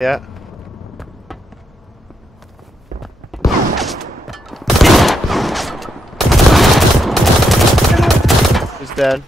Yeah. He's dead.